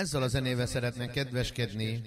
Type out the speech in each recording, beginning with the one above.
Ezzel a zenével szeretnék kedveskedni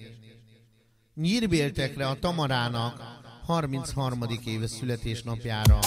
Nyírbéltekre a Tamarának 33. éve születésnapjára.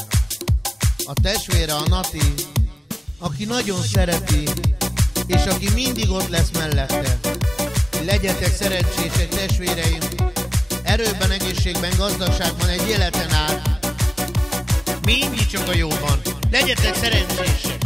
A testvére a Nati, aki nagyon szereti, és aki mindig ott lesz mellette. Legyetek szerencsések, testvéreim! Erőben, egészségben, gazdagságban egy életen át. Mindig csak a jóban. Legyetek szerencsések!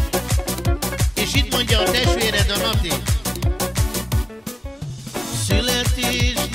És itt mondja a testvéred a Nati. justice.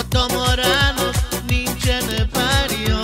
A tamarának nincsen párja.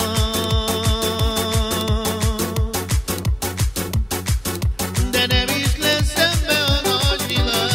De nem is lesz a nagyvilágban.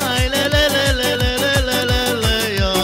Aj, le, le, le, le, le, le, le, le, le, jaj.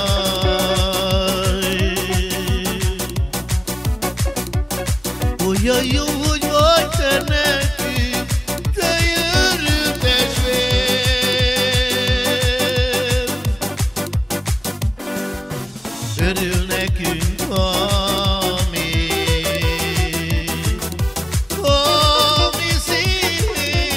Olyan jó, hogy vagy te nekünk,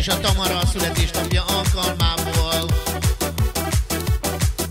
Szerencsés a Tamara a születésnapja alkalmából.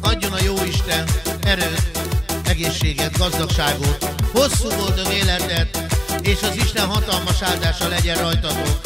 Adjon a Jóisten erőt, egészséget, gazdagságot, hosszú boldog életet, és az Isten hatalmas áldása legyen rajtatok.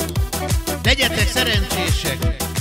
Legyetek szerencsések!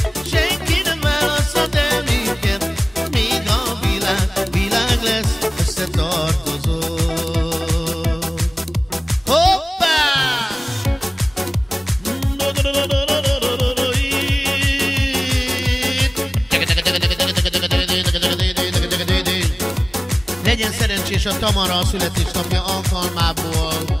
Legyen szerencsés a Tamara a születésnapja alkalmából.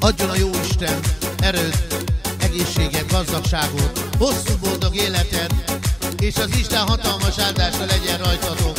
Adjon a Jóisten erőt, egészséget, gazdagságot, hosszú boldog életet, és az Isten hatalmas áldása legyen rajtatok.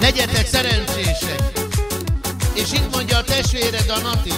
Legyetek szerencsések! És itt mondja a testvéred a Nati.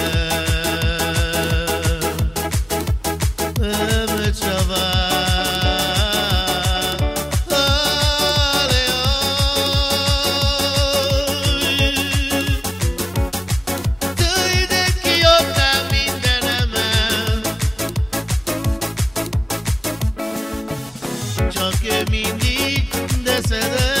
mi dignidad.